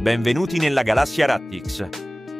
Benvenuti nella galassia Rattix.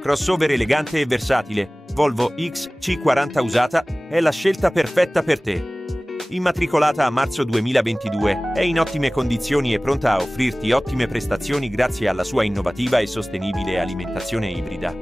Crossover elegante e versatile, Volvo XC40 usata è la scelta perfetta per te. Immatricolata a marzo 2022, è in ottime condizioni e pronta a offrirti ottime prestazioni grazie alla sua innovativa e sostenibile alimentazione ibrida.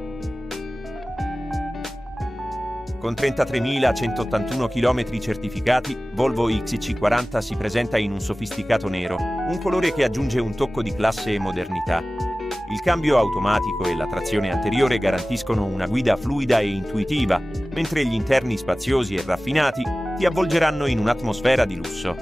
Con 33.181 km certificati, Volvo XC40 si presenta in un sofisticato nero, un colore che aggiunge un tocco di classe e modernità. Il cambio automatico e la trazione anteriore garantiscono una guida fluida e intuitiva, mentre gli interni spaziosi e raffinati ti avvolgeranno in un'atmosfera di lusso.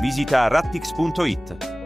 Visita rattix.it